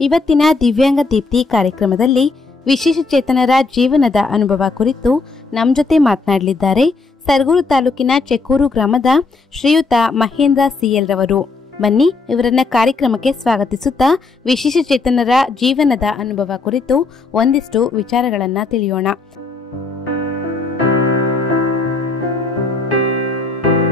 ಇವತ್ತಿನ ದಿವ್ಯಾಂಗ ದೀಪ್ತಿ ಕಾರ್ಯಕ್ರಮದಲ್ಲಿ ವಿಶೇಷ ಚೇತನರ ಜೀವನದ ಅನುಭವ ಕುರಿತು ನಮ್ಮ ಜೊತೆ ಮಾತನಾಡಲಿದ್ದಾರೆ ಸರಗೂರು ತಾಲೂಕಿನ ಚೆಕ್ಕೂರು ಗ್ರಾಮದ ಶ್ರೀಯುತ ಮಹೇಂದ್ರ ಸಿಎಲ್ ರವರು. ಬನ್ನಿ, ಇವರನ್ನ ಕಾರ್ಯಕ್ರಮಕ್ಕೆ ಸ್ವಾಗತಿಸುತ್ತಾ ವಿಶೇಷ ಚೇತನರ ಜೀವನದ ಅನುಭವ ಕುರಿತು ಒಂದಿಷ್ಟು ವಿಚಾರಗಳನ್ನ ತಿಳಿಯೋಣ.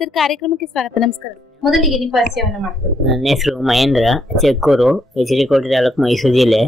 ಸರ್ ಕಾರ್ಯಕ್ರಮಕ್ಕೆ ಸ್ವಾಗತ. ನಮಸ್ಕಾರ. ಮೊದಲಿಗೆ ನಿಮ್ಮ ಪರಿಚಯವನ್ನ ಮಾಡ್ತೀನಿ ನನ್ನ ಹೆಸರು ಮಹೇಂದ್ರ ಚೆಕ್ಕೂರು ಎಚ್ ಡಿ ಕೋಟೆ ತಾಲೂಕು ಮೈಸೂರು ಜಿಲ್ಲೆ.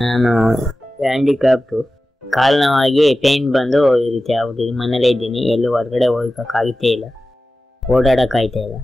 ನಾನು ಹ್ಯಾಂಡಿಕ್ರಾಫ್ಟು. ಕಾರಣವಾಗಿ ಪೇನ್ ಬಂದು ಈ ರೀತಿ ಆಗ್ಬಿಟ್ಟಿದೆ. ಮನೇಲೇ ಇದ್ದೀನಿ. ಎಲ್ಲೂ ಹೊರಗಡೆ ಹೋಗಕ್ಕಾಗ್ತೇ ಇಲ್ಲ. ಓಡಾಡಕ್ಕಾಯ್ತಾ ಇಲ್ಲ.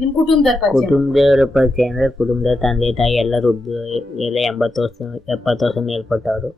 ನಿಮ್ಮ ಕುಟುಂಬದ ಕುಟುಂಬದವರ ಪರಿಚಯ ಅಂದ್ರೆ ಕುಟುಂಬದ ತಂದೆ ತಾಯಿ ಎಲ್ಲರೂ ಎಲ್ಲ ಎಂಬತ್ತು ವರ್ಷ ಎಪ್ಪತ್ತು ವರ್ಷ ಮೇಲ್ಪಟ್ಟವರು.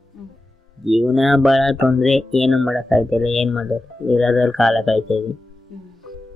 ಜೀವನ ಬಹಳ ತೊಂದ್ರೆ. ಏನು ಮಾಡಕ್ಕಾಗ್ತಿಲ್ಲ ಏನ್ ಮಾಡೋದು? ಇರೋದ್ರಲ್ಲಿ ಕಾಲ ಕಾಯ್ತಾ ಇದೀನಿ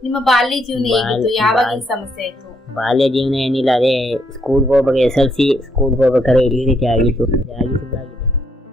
ನಿಮ್ಮ ಬಾಲ್ಯ ಜೀವನ ಹೇಗಿತ್ತು? ಯಾವಾಗ ಈ ಸಮಸ್ಯೆ ಆಯ್ತು? ಬಾಲ್ಯ ಜೀವನ ಏನಿಲ್ಲ ಅದೇ ಸ್ಕೂಲ್ಗೆ ಹೋಗ್ಬೇಕು ಎಸ್ ಎಲ್ ಸಿ ಸ್ಕೂಲ್ಗೆ ಹೋಗ್ಬೇಕಾದ್ರೆ ಈ ರೀತಿ ಆಗಿತ್ತು. ಆಗಿ ಸುಳ್ಳಾಗಿದೆ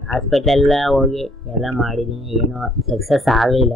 ಹಾಸ್ಪಿಟಲ್ ಹೋಗಿ ಎಲ್ಲ ಮಾಡಿದೀನಿ ಏನೋ ಸಕ್ಸಸ್ ಆಗಲಿಲ್ಲ.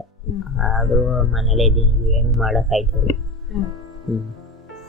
ಆದ್ರೂ ಮನೇಲೇ ಇದ್ದೀನಿ ಏನು ಮಾಡಕ್ ಆಯ್ತು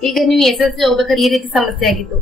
ಈಗ ನೀವು ಎಸ್ ಎಲ್ ಸಿ ಹೋಗ್ಬೇಕಾದ್ರೆ ಈ ರೀತಿ ಸಮಸ್ಯೆ ಆಗಿತ್ತು.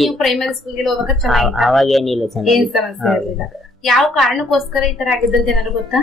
ನೀವು ಪ್ರೈಮರಿ ಸ್ಕೂಲ್ಗೆ ಹೋಗ್ಬೇಕಾದ್ರೆ ಚೆನ್ನಾಗಿ ಅವಾಗ ಏನಿಲ್ಲ ಚೆನ್ನಾಗಿ ಏನು ಸಮಸ್ಯೆ ಹೌದು. ಯಾವ ಕಾರಣಕ್ಕೋಸ್ಕರ ಈ ತರ ಆಗಿದ್ದಂತ ಏನಾದ್ರು ಗೊತ್ತಾ?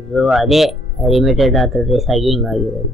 ಇದು ಅದೇ ಲಿಮಿಟೆಡ್ ಆರ್ಥರೈಟಿಸ್ ಆಗಿ ಹಿಂಗಾಗಿರೋದು.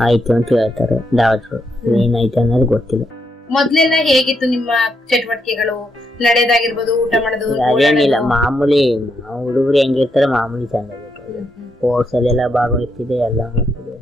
ಆಯ್ತು ಅಂತ ಹೇಳ್ತಾರೆ ಡಾಕ್ಟ್ರು ಏನಾಯ್ತು ಅನ್ನೋದು ಗೊತ್ತಿಲ್ಲ. ಮೊದ್ಲೆಲ್ಲ ಹೇಗಿತ್ತು ನಿಮ್ಮ ಚಟುವಟಿಕೆಗಳು? ನಡೆದಾಗಿರ್ಬೋದು ಊಟ ಮಾಡೋದು ಅದೇನಿಲ್ಲ? ಮಾಮೂಲಿ ಹುಡುಗರು ಹೆಂಗಿರ್ತಾರೆ ಮಾಮೂಲಿ ಹ್ಮ್. ಸ್ಪೋರ್ಟ್ಸ್ ಅಲ್ಲೆಲ್ಲ ಭಾಗವಹಿಸ್ತಿದೆ ಎಲ್ಲ ಮಾಡ್ತಿದೆ.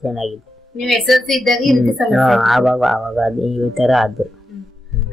ಚೆನ್ನಾಗಿತ್ತು. ನೀವು ಎಸ್ ಎಲ್ ಸಿ ಇದ್ದಾಗ. ಆವಾಗ ಆವಾಗ ಈ ತರ ಆದ್ರು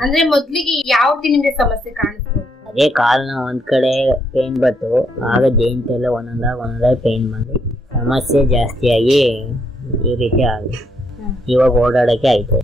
ಅಂದ್ರೆ ಮೊದ್ಲಿಗೆ ಯಾವ ನಿಮ್ಗೆ ಸಮಸ್ಯೆ ಕಾಣಿಸ್ಬೋದು ಅದೇ ಕಾಲ್ನ ಒಂದ್ ಕಡೆ ಪೇನ್ ಬಂತು. ಆಗ ಜೈಂಟ್ ಎಲ್ಲ ಒಂದೊಂದಾಗ ಒಂದೊಂದಾಗ ಪೇನ್ ಬಂದು ಸಮಸ್ಯೆ ಜಾಸ್ತಿಯಾಗಿ ಈ ರೀತಿ ಆಗಿದೆ ಹ್ಮ್. ಇವಾಗ ಓಡಾಡಕ್ಕೆ ಆಯ್ತು.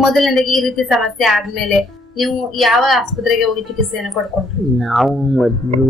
ಮೊದಲನೇದಾಗಿ ಈ ರೀತಿ ಸಮಸ್ಯೆ ಆದ್ಮೇಲೆ ನೀವು ಯಾವ ಆಸ್ಪತ್ರೆಗೆ ಹೋಗಿ ಚಿಕಿತ್ಸೆಯನ್ನು ಪಡ್ಕೊಂಡ್ರಿ ನಾವು ಮೊದಲು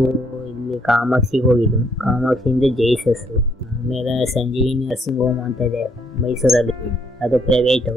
ಇಲ್ಲಿ ಕಾಮಾಕ್ಷಿಗೆ ಹೋಗಿದ್ದು ಕಾಮಾಕ್ಷಿಯಿಂದ ಜೈಸಸ್. ಆಮೇಲೆ ಸಂಜೀವಿನಿ ನರ್ಸಿಂಗ್ ಹೋಮ್ ಅಂತ ಇದೆ ಮೈಸೂರಲ್ಲಿ. ಅದು ಪ್ರೈವೇಟು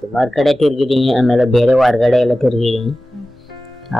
ಸುಮಾರು ಕಡೆ ತಿರುಗಿದ್ದೀನಿ. ಆಮೇಲೆ ಬೇರೆ ಹೊರಗಡೆ ಎಲ್ಲ ತಿರ್ಗಿದ್ದೀನಿ.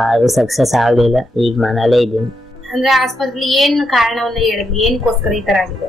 ಅದು ಸಕ್ಸಸ್ ಆಗ್ಲಿಲ್ಲ. ಈಗ ಮನೇಲೇ ಇದ್ದೀನಿ. ಅಂದ್ರೆ ಆಸ್ಪತ್ರೆ ಏನ್ ಕಾರಣವನ್ನ ಹೇಳಿದ್ವಿ ಏನಕ್ಕೋಸ್ಕರ ಈ ತರ ಆಗಿದೆ?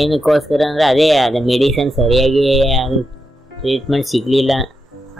ಏನಕ್ಕೋಸ್ಕರ ಅಂದ್ರೆ ಅದೇ ಅದು ಮೆಡಿಸಿನ್ ಸರಿಯಾಗಿ ಅದು ಟ್ರೀಟ್ಮೆಂಟ್ ಸಿಗ್ಲಿಲ್ಲ.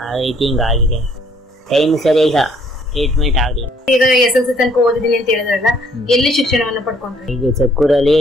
ಆ ರೀತಿ ಹಿಂಗಾಗಿದೆ ಟೈಮ್ ಸರಿಯಾಗಿ ಟ್ರೀಟ್ಮೆಂಟ್ ಆಗಲಿಲ್ಲ. ಈಗ ಎಸ್ ಎಲ್ ಸಿ ತನಕ ಓದಿದೀನಿ ಅಂತ ಹೇಳಿದ್ರಲ್ಲ ಎಲ್ಲಿ ಶಿಕ್ಷಣವನ್ನು ಪಡ್ಕೊಂಡ್ರಿ? ಈಗ ಚಕ್ಕೂರಲ್ಲಿ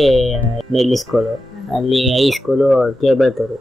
ಮಿಡ್ಲ್ ಸ್ಕೂಲು ಅಲ್ಲಿ ಹೈ ಸ್ಕೂಲು ಕೇಬಲ್ತೂರು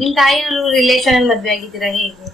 ನಿಮ್ ತಾಯಿ ರಿಲೇಷನ್ ಮದ್ವೆ ಆಗಿದ್ದೀರಾ ಹೇಗೆ?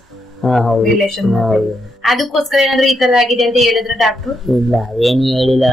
ಅದಕ್ಕೋಸ್ಕರ ಏನಾದ್ರು ಈ ತರ ಆಗಿದೆ ಅಂತ ಹೇಳಿದ್ರೆ ಡಾಕ್ಟರ್ ಇಲ್ಲ ಏನು ಹೇಳಿಲ್ಲ.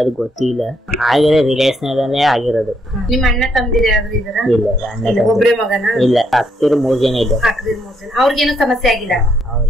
ಅದು ಗೊತ್ತಿಲ್ಲ. ಆಗಿರೋ ರಿಲೇಷನ್ ಅಲ್ಲೇ ಆಗಿರೋದು. ನಿಮ್ಮ ಅಣ್ಣ ತಮ್ದಿರ ಯಾರಾದ್ರೂ ಇದಾರ ಇಲ್ಲ ಅಣ್ಣ. ಒಬ್ರೇ ಮಗನ? ಇಲ್ಲ ಅಕ್ಕಿರ ಮೂರ್ ಜನ ಇದೆ ಹಾಕಿದ್ರೆ ಮೂರ್ ಜನ. ಅವ್ರಿಗೇನು ಸಮಸ್ಯೆ ಆಗಿಲ್ಲ?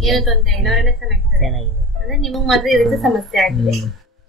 ಏನು ತೊಂದ್ರೆ ಇಲ್ಲ. ಅವರೆಲ್ಲ ಚೆನ್ನಾಗಿದೆ ಚೆನ್ನಾಗಿದೆ. ಅಂದ್ರೆ ನಿಮಗ್ ಮಾತ್ರ ಈ ಸಮಸ್ಯೆ ಆಗಿದೆ.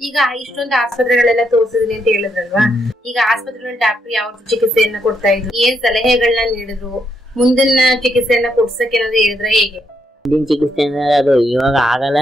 ಈಗ ಇಷ್ಟೊಂದು ಆಸ್ಪತ್ರೆಗಳೆಲ್ಲ ತೋರಿಸಿದ್ರಿ ಅಂತ ಹೇಳಿದ್ರಲ್ವಾ? ಈಗ ಆಸ್ಪತ್ರೆಗಳಲ್ಲಿ ಡಾಕ್ಟರ್ ಯಾವ ಚಿಕಿತ್ಸೆಯನ್ನ ಕೊಡ್ತಾ ಇದ್ರು? ಏನ್ ಸಲಹೆಗಳನ್ನ ನೀಡಿದ್ರು? ಮುಂದಿನ ಚಿಕಿತ್ಸೆಯನ್ನ ಕೊಡ್ಸಕ್ ಏನಾದ್ರು ಹೇಳಿದ್ರೆ ಹೇಗೆ? ಮುಂದಿನ ಚಿಕಿತ್ಸೆ ಅಂದ್ರೆ ಅದು ಇವಾಗ ಆಗಲ್ಲ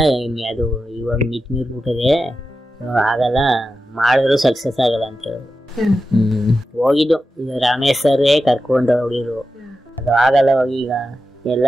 ಅದು ಇವಾಗ ಮಿತ್ ಮೀರ್ ಬಿಟ್ಟದೆ. ಇವಾಗ ಆಗಲ್ಲ ಮಾಡಿದ್ರು ಸಕ್ಸಸ್ ಆಗಲ್ಲ ಅಂತ ಹೇಳಿ. ಹ್ಮ್. ಹೋಗಿದ್ದು ಈಗ ರಮೇಶ್ ಸರ್ೇ ಕರ್ಕೊಂಡು ಹೋಗಿದ್ರು ಅದು ಆಗಲ್ಲ ಹೋಗಿ ಈಗ ಎಲ್ಲ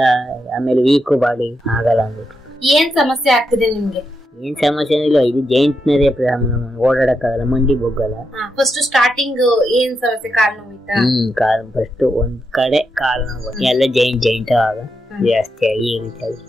ಆಮೇಲೆ ವೀಕು ಬಾಡಿ ಆಗಲ್ಲ ಅಂದ್ಬಿಟ್ಟು. ಏನ್ ಸಮಸ್ಯೆ ಆಗ್ತಿದೆ ನಿಮ್ಗೆ? ಏನ್ ಸಮಸ್ಯೆ ಇಲ್ಲ. ಇದು ಜೈಂಟ್ನದೇ ಓಡಾಡಕ್ಕಾಗಲ್ಲ ಮಂಡಿ ಬೊಗ್ಗಲ್ಲ. ಫಸ್ಟ್ ಸ್ಟಾರ್ಟಿಂಗ್ ಏನ್ ಸಮಸ್ಯೆ? ಕಾಲ್ ನೋವಿತ್ತ ಹ್ಮ್ ಕಾಲ್ ಫಸ್ಟ್ ಒಂದ್ ಕಡೆ ಕಾಲ್ ನೋವು. ಎಲ್ಲ ಜೈಂಟ್ ಜೈಂಟ್ ಆಗ ಜಾಸ್ತಿ ಆಗಿ ಈ ರೀತಿಯಾಗಿ.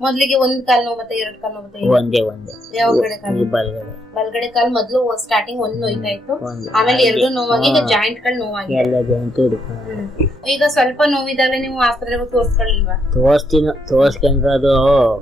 ಮೊದ್ಲಿಗೆ ಒಂದ್ ಕಾಲ್ ನೋವು ಮತ್ತೆ ಎರಡ್ ಕಾಲ್ ನೋವು ಮತ್ತೆ ಒಂದೇ ಒಂದೇ. ಯಾವ ಕಡೆ ಕಾಲ್? ಬಲ್ಗಡೆ. ಬಲ್ಗಡೆ ಕಾಲ್ ಮೊದ್ಲು ಸ್ಟಾರ್ಟಿಂಗ್ ಒಂದ್ ನೋಯ್ತಾ ಇತ್ತು ಆಮೇಲೆ ಎರಡು ನೋವಾಗಿ ಈಗ ಜಾಯಿಂಟ್ಗಳು ನೋವಾಗಿ. ಎಲ್ಲ ಜಾಯಿಂಟ್. ಈಗ ಸ್ವಲ್ಪ ನೋವಿದಾಗ ನೀವು ಆಸ್ಪತ್ರೆಗೆ ತೋರಿಸ್ಕೊಳ್ಳಿಲ್ವಾ? ತೋರಿಸ್ತೀನಿ ತೋರ್ಸ್ಕೊಂಡ್ರೆ ಅದು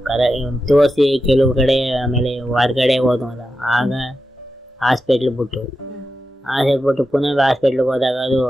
ಕರೆ ತೋರಿಸಿ ಕೆಲವು ಕಡೆ ಆಮೇಲೆ ಹೊರಗಡೆ ಹೋದ್ವಲ್ಲ ಆಗ ಹಾಸ್ಪಿಟ್ಲ್ ಬಿಟ್ಟು. ಹಾಸ್ಪಿಟ್ಲ್ ಬಿಟ್ಟು ಪುನಃ ಹಾಸ್ಪಿಟ್ಲ್ಗೆ ಹೋದಾಗ ಅದು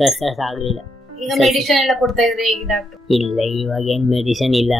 ಸಕ್ಸಸ್ ಆಗಲಿಲ್ಲ. ಈಗ ಮೆಡಿಸಿನ್ ಎಲ್ಲ ಕೊಡ್ತಾ ಇದ್ರೆ ಈಗ ಡಾಕ್ಟರ್ ಇಲ್ಲ ಇವಾಗ ಏನ್ ಮೆಡಿಸಿನ್ ಇಲ್ಲ.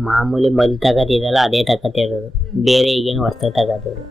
ಮಾಮೂಲಿ ಮದ್ದು ತಗತಿದಲ್ಲ ಅದೇ ತಗತಿರೋದು ಬೇರೆ ಈಗೇನು ಹೊಸ ತಗತಿರೋದು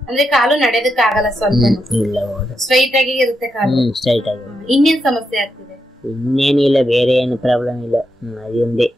ಅಂದ್ರೆ ಕಾಲು ನಡೆದಕ್ಕೆ ಆಗಲ್ಲ ಸ್ವಲ್ಪ. ಇಲ್ಲ ಸ್ಟ್ರೈಟ್ ಆಗಿ ಇರುತ್ತೆ ಕಾಲು? ಸ್ಟ್ರೈಟ್ ಆಗಿ. ಇನ್ನೇನ್ ಸಮಸ್ಯೆ ಆಗ್ತಿದೆ? ಇನ್ನೇನಿಲ್ಲ ಬೇರೆ ಏನು ಪ್ರಾಬ್ಲಮ್ ಇಲ್ಲ. ಅದೊಂದೇ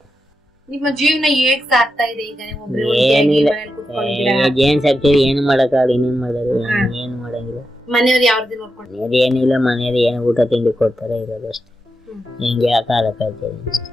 ನಿಮ್ಮ ಜೀವನ ಹೇಗ್ ಸಾಗ್ತಾ ಇದೆ ಈಗ ಏನಿಲ್ಲ. ಏನ್ ಸಾಕ್ತೀರಿ ಏನು ಮಾಡಕ್ಕಾಗಲ್ಲ ಇನ್ನೇನ್ ಮಾಡೋದು ಏನ್- ಮಾಡಂಗಿಲ್ಲ. ಮನೆಯವ್ರು ಯಾವ್ದು ನೋಡ್ಕೊಂಡು ಮನೇಲಿ ಏನಿಲ್ಲ ಮನೆಯವ್ರು ಏನು ಊಟ ತಿಂಡಿ ಕೊಡ್ತಾರೆ ಇರೋದು ಅಷ್ಟೇ. ಹಿಂಗೆ ಆಗ್ತದೆ ಅಷ್ಟೇ.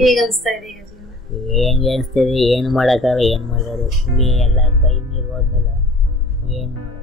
ಹೇಗ್ ಅನ್ಸ್ತಾ ಇದೆ ಈಗ ಜೀವನ? ಹೆಂಗೆ ಅನಿಸ್ತದೆ ಏನು ಮಾಡೋಕ್ಕಾಗಲ್ಲ ಏನು ಮಾಡೋದು ಸುಮ್ಮನೆ ಎಲ್ಲ ಕೈ ನೀರು ಹೋದ್ಮೇಲೆ ಏನು ಮಾಡೋದು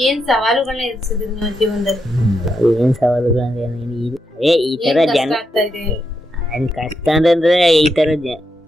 ಏನ್ ಸವಾಲುಗಳನ್ನ ಎದುರಿಸಿದ್ರಿ ನೀವು ಜೀವನದಲ್ಲಿ? ಏನು ಸವಾಲುಗಳು ಅಂದ್ರೆ ಏನು ಅದೇ ಈ ತರ ಜನ ಕಷ್ಟ ಅಂತಂದ್ರೆ ಈ ತರ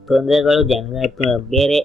ತೊಂದರೆಗಳು ಜನ ಬೇರೆ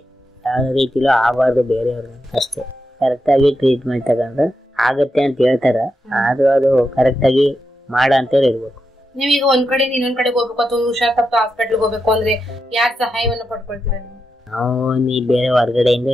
ಯಾವ ರೀತಿಲೂ ಆಗಬಾರ್ದು ಬೇರೆಯವ್ರನ್ನ ಅಷ್ಟೇ. ಕರೆಕ್ಟಾಗಿ ಟ್ರೀಟ್ಮೆಂಟ್ ತಗೊಂಡ್ರೆ ಆಗುತ್ತೆ ಅಂತ ಹೇಳ್ತಾರ. ಆದ್ರೂ ಅದು ಕರೆಕ್ಟಾಗಿ ಮಾಡೋ ಅಂತೇಳಿ ಇರ್ಬೇಕು ನೀವೀಗ ಒಂದ್ ಕಡೆ ಇನ್ನೊಂದ್ ಕಡೆ ಹೋಗ್ಬೇಕು ಅಥವಾ ಹುಷಾರ್ ತಪ್ಪು ಹಾಸ್ಪಿಟ್ಲ್ಗೆ ಹೋಗ್ಬೇಕು ಅಂದ್ರೆ ಯಾರ ಸಹಾಯವನ್ನು ಪಡ್ಕೊಳ್ತೀರಾ ನೀವು? ನಾವು ನೀ ಬೇರೆ ಹೊರಗಡೆಯಿಂದ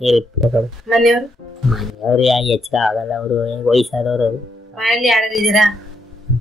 ಹೆಲ್ಪ್ ಮನೆಯವರು? ಮನೆಯವ್ರು ಯಾ ಎಚ್ಚರ ಆಗಲ್ಲ ಅವರು ವಯಸ್ಸಾದವರು ಅವ್ರು. ಮನೇಲಿ ಯಾರು ಇದ್ದೀರಾ?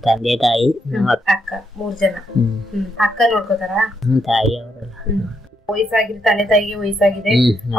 ತಂದೆ ತಾಯಿ ನಮ್ಮ ಅಕ್ಕ. ಮೂರ್ ಜನ. ಅಕ್ಕ ನೋಡ್ಕೋತಾರ? ತಾಯಿ ಅವರೆಲ್ಲ. ಹ್ಮ್. ವಯಸ್ಸಾಗಿದೆ ತಂದೆ ತಾಯಿಗೆ ವಯಸ್ಸಾಗಿದೆ.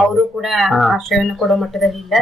ಅವರು ಕೂಡ ಆಶ್ರಯವನ್ನು ಕೊಡೋ ಮಟ್ಟದಲ್ಲಿ ಇಲ್ಲ.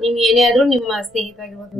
ನೀವು ನೀವ್ ಏನೇ ಆದ್ರೂ ನಿಮ್ಮ ಸ್ನೇಹಿತರಾಗಿರ್ಬೋದು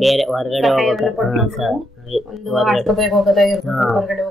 ಒಂದು ಆಸ್ಪತ್ರೆಗೆ ಹೋಗೋದಾಗಿರ್ಬೋದು ಹೊರಗಡೆ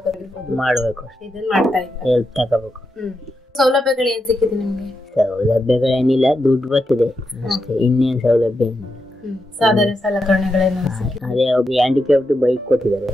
ಮಾಡ್ಬೇಕು. ಇದನ್ನ ಮಾಡ್ತಾ ತಗೋಬೇಕು. ಸೌಲಭ್ಯಗಳು ಏನ್ ಸಿಕ್ಕಿದೆ ನಿಮ್ಗೆ? ಸೌಲಭ್ಯಗಳೇನಿಲ್ಲ ದುಡ್ಡು ಬರ್ತದೆ. ಅಷ್ಟೇ. ಇನ್ನೇನ್ ಸೌಲಭ್ಯ ಏನಿಲ್ಲ ಸಾಧಾರಣ ಸಲಕರಣೆಗಳೇನು ಅದೇ ಒಬ್ಬ ಹ್ಯಾಂಡಿಕ್ಯಾಪ್ಡ್ ಬೈಕ್ ಕೊಟ್ಟಿದ್ದಾರೆ.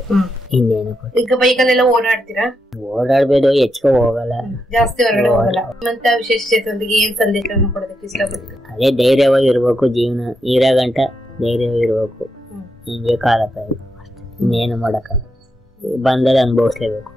ಇನ್ನೇನು ಈಗ ಬೈಕ್ ಅಲ್ಲೆಲ್ಲ ಓಡಾಡ್ತೀರಾ? ಓಡಾಡ್ಬೇಡ ಹೆಚ್ಚು ಹೋಗಲ್ಲ. ಜಾಸ್ತಿ ಹೊರಗಡೆ ಹೋಗಲ್ಲ. ನಿಮ್ಮಂತ ವಿಶೇಷತೆಯೊಂದಿಗೆ ಏನ್ ಸಂದೇಶವನ್ನು ಕೊಡೋದಕ್ಕೆ ಇಷ್ಟಪಡ್ತೀರಾ? ಅದೇ ಧೈರ್ಯವಾಗಿ ಇರಬೇಕು ಜೀವನ. ಇರೋ ಗಂಟ ಧೈರ್ಯವಾಗಿ ಇರ್ಬೇಕು. ಹಿಂಗೆ ಕಾಲ ಇನ್ನೇನು ಮಾಡಕ್ಕ ಬಂದರೆ ಅನುಭವಿಸ್ಲೇಬೇಕು.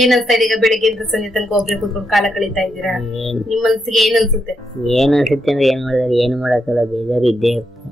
ಏನ್ ಅನ್ಸ್ತಾ ಇದೆ ಈಗ ಬೆಳಿಗ್ಗೆ ಸಂಜೆ ತನಕ ಒಬ್ರೆ ಕೂತ್ಕೊಂಡು ಕಾಲ ಕಳೀತಾ ಇದ್ದೀರಾ? ನಿಮ್ಮ ನಿಮ್ ಮನ್ಸಿಗೆ ಏನ್ ಅನ್ಸುತ್ತೆ? ಏನ್ ಅನ್ಸುತ್ತೆ ಅಂದ್ರೆ ಏನ್ ಮಾಡಿದ್ರೆ ಏನ್ ಮಾಡಕ್ಕಲ್ಲ ಬೇಜಾರು ಇದ್ದೇ ಇರುತ್ತೆ.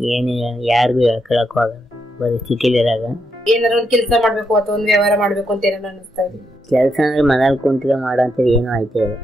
ಏನು ಯಾರಿಗೂ ಹೇಳ್ಕೊಳಕ್ಕೂ ಆಗಲ್ಲ. ಪರಿಸ್ಥಿತಿಲಿ ಇರಾಗ ಏನಾರ ಒಂದ್ ಕೆಲಸ ಮಾಡ್ಬೇಕು ಅಥವಾ ಒಂದ್ ವ್ಯವಹಾರ ಮಾಡ್ಬೇಕು ಅಂತ ಏನಾರ ಅನಿಸ್ತಾ ಇದೆ? ಕೆಲಸ ಅಂದ್ರೆ ಮನೇಲಿ ಕುಂತ್ಗೆ ಮಾಡೋ ಏನು ಆಯ್ತು ಇಲ್ಲ.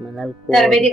ಮನೇಲಿ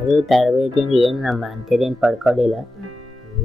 ಅದು ತರಬೇತಿ ಅಂದ್ರೆ ಏನು ನಮ್ಮ ಅಂತದೇನು ಪಡ್ಕೊಂಡಿಲ್ಲ.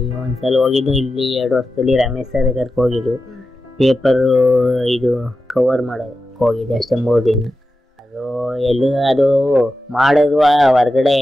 ಈಗ ಒಂದ್ಸಲ ಹೋಗಿದ್ದು ಇಲ್ಲಿ ಎರಡು ವರ್ಷದಲ್ಲಿ ರಮೇಶ್ ಸರ್ ಕರ್ಕ ಹೋಗಿದ್ದು. ಪೇಪರ್ ಇದು ಕವರ್ ಮಾಡೋದು ಹೋಗಿದ್ದೆ ಅಷ್ಟೇ ಮೂರು ದಿನ. ಅದು ಎಲ್ಲೂ ಅದು ಮಾಡೋದು ಹೊರಗಡೆ ಹೊರ್ಗಡೆ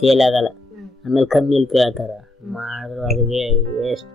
ಸೇಲ್ ಆಗಲ್ಲ ಆಮೇಲೆ ಕಮ್ಮಿ ಇಲ್ಲಿ ಕೇಳ್ತಾರ ಮಾಡಿದ್ರು ಅದಕ್ಕೆ ಎಷ್ಟು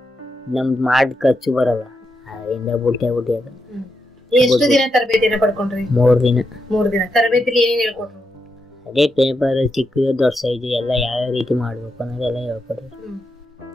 ನಮ್ದು ಮಾಡಿ ಖರ್ಚು ಬರಲ್ಲ. ಅದರಿಂದ ಬುಟ್ಟೆ ಬುಟ್ಟಿ ಅದು. ಎಷ್ಟು ದಿನ ತರಬೇತಿಯನ್ನ ಪಡ್ಕೊಂಡ್ರಿ? ಮೂರು ದಿನ. ಮೂರು ದಿನ. ತರಬೇತಿಲಿ ಏನೇನು ಹೇಳ್ಕೊಟ್ರು? ಅದೇ ಪೇಪರ್ ಚಿಕ್ಕದು ದೊಡ್ಡ ಸೈಜು ಎಲ್ಲ ಯಾವ ರೀತಿ ಮಾಡ್ಬೇಕು ಅನ್ನೋದೆಲ್ಲ ಹೇಳ್ಕೊಟ್ರು.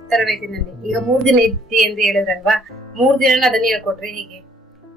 ತರಬೇತಿನಲ್ಲಿ. ಈಗ ಮೂರು ದಿನ ಇದ್ದಿ ಅಂತ ಹೇಳಿದ್ರಲ್ವಾ? ಮೂರು ದಿನ ಅದನ್ನ ಹೇಳ್ಕೊಟ್ರಿ ಹೀಗೆ.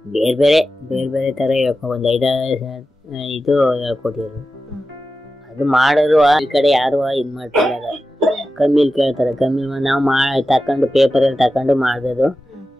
ಬೇರೆ ಬೇರೆ ಬೇರೆ ಬೇರೆ ತರ ಹೇಳ್ಕೊ ಒಂದು ಐದಾರು ಇದು ಹೇಳ್ಕೊಟ್ಟಿದ್ರು. ಅದು ಮಾಡೋರು ಈ ಕಡೆ ಯಾರು ಇದ್ ಮಾಡ್ತಿಲ್ಲ. ಕಮ್ಮಿಲಿ ಕೇಳ್ತಾರೆ ಕಮ್ಮಿ ನಾವು ಮಾ ತಕೊಂಡು ಪೇಪರಲ್ಲಿ ತಕೊಂಡು ಮಾಡ್ಬೋದು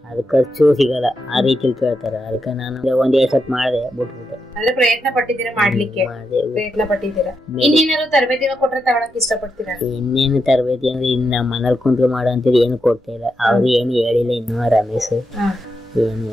ಅದು ಖರ್ಚು ಸಿಗಲ್ಲ ಆ ರೀತಿ ಕೇಳ್ತಾರೆ. ಅದಕ್ಕೆ ನಾನು ಒಂದ್ ಎರಡು ಸತ್ ಮಾಡಿದೆ ಬಿಟ್ಬಿಟ್ಟೆ. ಅಂದ್ರೆ ಪ್ರಯತ್ನ ಪಟ್ಟಿದ್ದೀರಾ ಮಾಡ್ಲಿಕ್ಕೆ? ಮಾಡಿದೆ ಪ್ರಯತ್ನ ಪಟ್ಟಿದ್ದೀರಾ? ಇನ್ನೇನಾದ್ರು ತರಬೇತಿನ ಕೊಟ್ರೆ ತಗೊಳಕ್ ಇಷ್ಟಪಡ್ತೀರಾ? ಇನ್ನೇನು ತರಬೇತಿ ಅಂದ್ರೆ ಇನ್ನು ನಮ್ಮ ಮನೇಲಿ ಕುಂತ್ರು ಮಾಡೋ ಅಂತೇಳಿ ಏನು ಕೊಡ್ತಾ ಇಲ್ಲ. ಅವ್ರು ಏನು ಹೇಳಿಲ್ಲ ಇನ್ನೂ ರಮೇಶ್. ಏನು.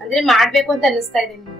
ಅಂದ್ರೆ ಮಾಡ್ಬೇಕು ಅಂತ ಅನಿಸ್ತಾ ಇದೆ ನಿಮ್ಗೆ?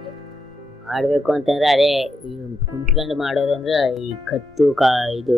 ಮಾಡ್ಬೇಕು ಅಂತಂದ್ರೆ ಅದೇ ಈ ಕುಂತ್ಕೊಂಡು ಮಾಡೋದಂದ್ರೆ ಈ ಕತ್ತು ಕಾ ಇದು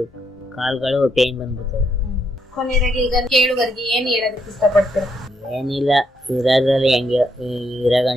ಕಾಲ್ಗಳು ಪೇನ್ ಬಂದ್ಬಿಡ್ತದೆ ಕೊನೆಯದಾಗಿ ಈಗ ಕೇಳುವರಿಗೆ ಏನ್ ಹೇಳೋದಕ್ಕೆ ಇಷ್ಟಪಡ್ತೀರಾ? ಏನಿಲ್ಲ ಇರೋದ್ರಲ್ಲಿ ಹೆಂಗೆ ಇರಾಗ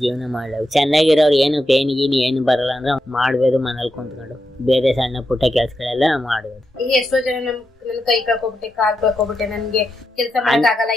ಜೀವನ ಮಾಡ್ಲೇವು ಚೆನ್ನಾಗಿರೋರು ಏನು ಪೇನ್ ಗೀನ್ ಏನು ಬರಲ್ಲ ಅಂದ್ರೆ ಮಾಡ್ಬೋದು ಮನೇಲಿ ಕುಂತ್ಕೊಂಡು. ಬೇರೆ ಸಣ್ಣ ಪುಟ್ಟ ಕೆಲ್ಸಗಳೆಲ್ಲ ಮಾಡ್ಬೋದು. ಈಗ ಎಷ್ಟೋ ಜನ ನಮ್ ನನ್ ಕೈ ಕಳ್ಕೊಬಿಟ್ಟೆ ಕಾಲ್ ಕಳ್ಕೊಬಿಟ್ಟೆ ನನ್ಗೆ ಕೆಲಸ ಮಾಡಕ್ಕಾಗಲ್ಲ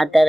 ಆತರ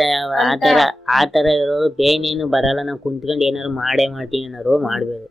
ಆತರ ಆತರ ಇರೋರು ಪೇನ್ ಏನು ಬರಲ್ಲ ನಾವು ಕುಂತ್ಕೊಂಡು ಏನಾದ್ರು ಮಾಡೇ ಮಾಡ್ತೀನಿ ಏನಾರು ಮಾಡ್ಬೋದು.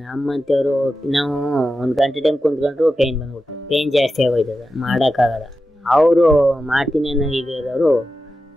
ನಮ್ಮಂತವ್ರು ನಾವು ಒಂದ್ ಗಂಟೆ ಟೈಮ್ ಕುಂತ್ಕೊಂಡ್ರು ಪೇನ್ ಬಂದ್ಬಿಟ್ಟು ಪೇನ್ ಜಾಸ್ತಿ ಆಗೋಯ್ತದ ಮಾಡಕ್ಕಾಗಲ್ಲ. ಅವರು ಮಾಡ್ತೀನಿ ಅನ್ನೋ ಇದಿರೋರು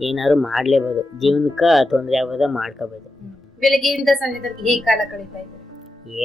ಏನಾದ್ರು ಮಾಡ್ಲೇಬೋದು. ಜೀವನಕ್ಕೆ ತೊಂದರೆ ಆಗೋದ ಮಾಡ್ಕೋಬೋದು. ಬೆಳಗ್ಗೆಯಿಂದ ಸಂಜೆ ತನಕ ಹೇಗ್ ಕಾಲ ಕಳೀತಾ ಇದ್ದಾರೆ?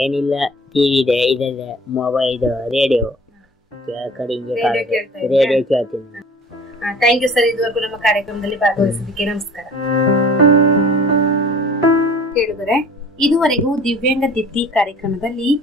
ಏನಿಲ್ಲ ಟಿವಿ ಇದೆ ಇದೆ ಮೊಬೈಲ್ ರೇಡಿಯೋ ಕಡೆ ಹಿಂಗೆ ರೇಡಿಯೋ ಕೇಳ್ತಾ ಇದ್ದೀರಾ? ರೇಡಿಯೋ ಕೇಳ್ತೀನಿ. ಥ್ಯಾಂಕ್ ಯು ಸರ್ ಇದುವರೆಗೂ ನಮ್ಮ ಕಾರ್ಯಕ್ರಮದಲ್ಲಿ ಭಾಗವಹಿಸಿದ್ದಕ್ಕೆ ನಮಸ್ಕಾರ. ಕೇಳಿದರೆ ಇದುವರೆಗೂ ದಿವ್ಯಾಂಗ ದಿಪ್ತಿ ಕಾರ್ಯಕ್ರಮದಲ್ಲಿ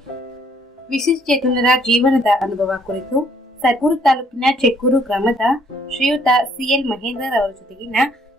ವಿಶಿಷ್ಟಚೇತನರ ಜೀವನದ ಅನುಭವ ಕುರಿತು ಸರ್ಗೂರು ತಾಲೂಕಿನ ಚೆಕ್ಕೂರು ಗ್ರಾಮದ ಶ್ರೀಯುತ ಸಿಎಲ್ ಮಹೇಂದರ್ ಅವರ ಜೊತೆಗಿನ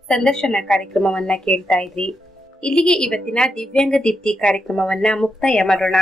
ಸಂದರ್ಶನ ಕಾರ್ಯಕ್ರಮವನ್ನ ಕೇಳ್ತಾ ಇದ್ರಿ. ಇಲ್ಲಿಗೆ ಇವತ್ತಿನ ದಿವ್ಯಾಂಗ ದೀಪ್ತಿ ಕಾರ್ಯಕ್ರಮವನ್ನ ಮುಕ್ತಾಯ ಮಾಡೋಣ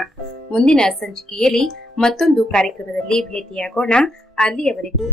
ಮುಂದಿನ ಸಂಚಿಕೆಯಲ್ಲಿ ಮತ್ತೊಂದು ಕಾರ್ಯಕ್ರಮದಲ್ಲಿ ಭೇಟಿಯಾಗೋಣ. ಅಲ್ಲಿಯವರೆಗೂ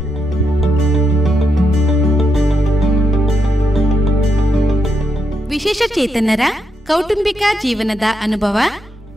ವಿಶೇಷ ಚೇತನರ ಕೌಟುಂಬಿಕ ಜೀವನದ ಅನುಭವ.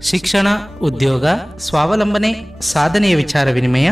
ಶಿಕ್ಷಣ ಉದ್ಯೋಗ ಸ್ವಾವಲಂಬನೆ ಸಾಧನೆಯ ವಿಚಾರ ವಿನಿಮಯ.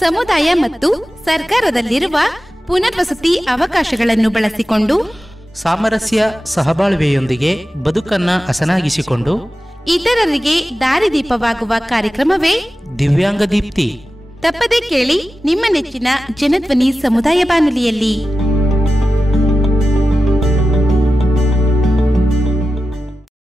ಸಮುದಾಯ ಮತ್ತು ಸರ್ಕಾರದಲ್ಲಿರುವ ಪುನರ್ವಸತಿ ಅವಕಾಶಗಳನ್ನು ಬಳಸಿಕೊಂಡು ಸಾಮರಸ್ಯ ಸಹಬಾಳ್ವೆಯೊಂದಿಗೆ ಬದುಕನ್ನ ಹಸನಾಗಿಸಿಕೊಂಡು ಇತರರಿಗೆ ದಾರಿದೀಪವಾಗುವ ಕಾರ್ಯಕ್ರಮವೇ. ದಿವ್ಯಾಂಗ ದೀಪ್ತಿ ತಪ್ಪದೆ ಕೇಳಿ ನಿಮ್ಮ ನೆಚ್ಚಿನ ಜನಧ್ವನಿ ಸಮುದಾಯ ಬಾನುಲಿಯಲ್ಲಿ.